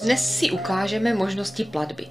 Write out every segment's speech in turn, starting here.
Dnes si ukážeme možnosti platby.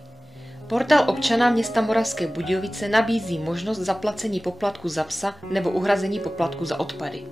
Portál občana města Moravské Budějovice nabízí možnost zaplacení poplatku za psa nebo uhrazení poplatku za odpady.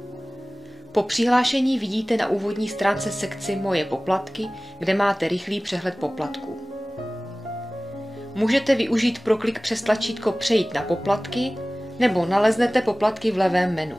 Po přihlášení vidíte na úvodní stránce sekci Moje poplatky, kde máte rychlý přehled poplatků. Můžete využít pro klik přes tlačítko Přejít na poplatky nebo naleznete poplatky v levém menu.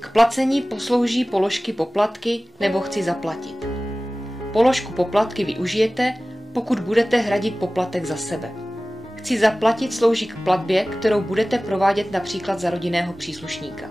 K placení poslouží položky poplatky nebo chci zaplatit. Položku poplatky využijete, pokud budete hradit poplatek za sebe. Chci zaplatit slouží k platbě, kterou budete provádět například za rodinného příslušníka.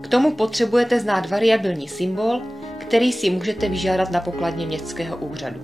K tomu potřebujete znát variabilní symbol, který si můžete vyžádat na pokladně městského úřadu.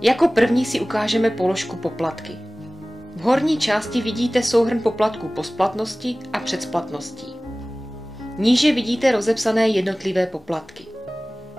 Jako první si ukážeme položku poplatky. V horní části vidíte souhrn poplatků po splatnosti a před splatností. Níže vidíte rozepsané jednotlivé poplatky.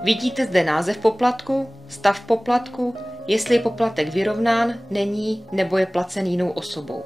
Vidíte zde název poplatku, stav poplatku, jestli je poplatek vyrovnán, není nebo je placen jinou osobou.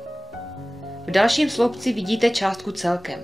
V dalším sloupci vidíte částku celkem.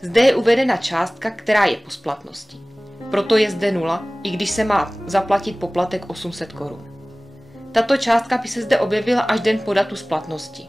Zde je uvedena částka, která je po splatnosti. Proto je zde nula, i když se má zaplatit poplatek 800 korun. Tato částka by se zde objevila až den po datu splatnosti.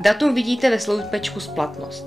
Datum vidíte ve sloupečku splatnost.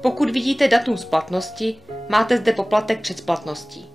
Pokud vidíte datum splatnosti, máte zde poplatek před splatností.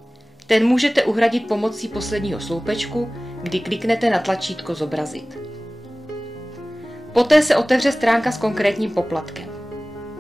Ten můžete uhradit pomocí posledního sloupečku, kdy kliknete na tlačítko Zobrazit. Poté se otevře stránka s konkrétním poplatkem.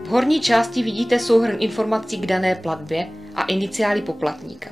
V horní části vidíte souhrn informací k dané platbě a iniciály poplatníka.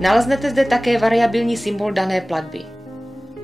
Naleznete zde také variabilní symbol dané platby.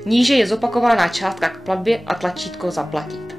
Níže je zopakovaná částka k platbě a tlačítko Zaplatit.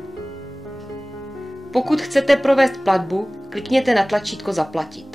Pokud chcete provést platbu, klikněte na tlačítko Zaplatit.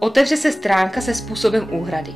Otevře se stránka se způsobem úhrady.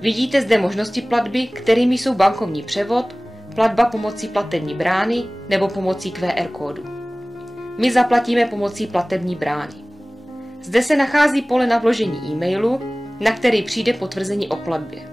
Vidíte zde možnosti platby, kterými jsou bankovní převod, platba pomocí platební brány nebo pomocí QR kódu. My zaplatíme pomocí platební brány. Zde se nachází pole na vložení e-mailu, na který přijde potvrzení o platbě.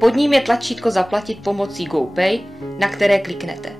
Pod ním je tlačítko Zaplatit pomocí GoPay, na které kliknete.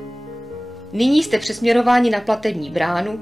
Nyní jste přesměrováni na platební bránu,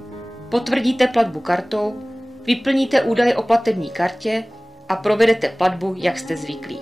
potvrdíte platbu kartou, vyplníte údaje o platební kartě a provedete platbu, jak jste zvyklí.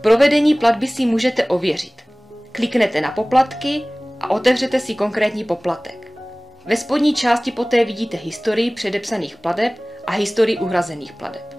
Provedení platby si můžete ověřit. Kliknete na poplatky a otevřete si konkrétní poplatek. Ve spodní části poté vidíte historii předepsaných plateb a historii uhrazených plateb.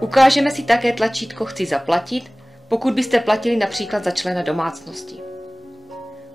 Ukážeme si také tlačítko Chci zaplatit, pokud byste platili například za člena domácnosti.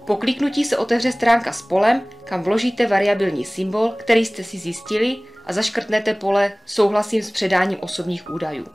Po kliknutí se otevře stránka s polem, kam vložíte variabilní symbol, který jste si zjistili a zaškrtnete pole Souhlasím s předáním osobních údajů.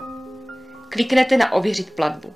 Kliknete na Ověřit platbu.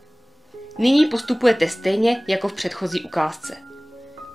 Nyní postupujete stejně jako v předchozí ukázce.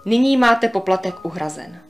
Nyní máte poplatek uhrazen.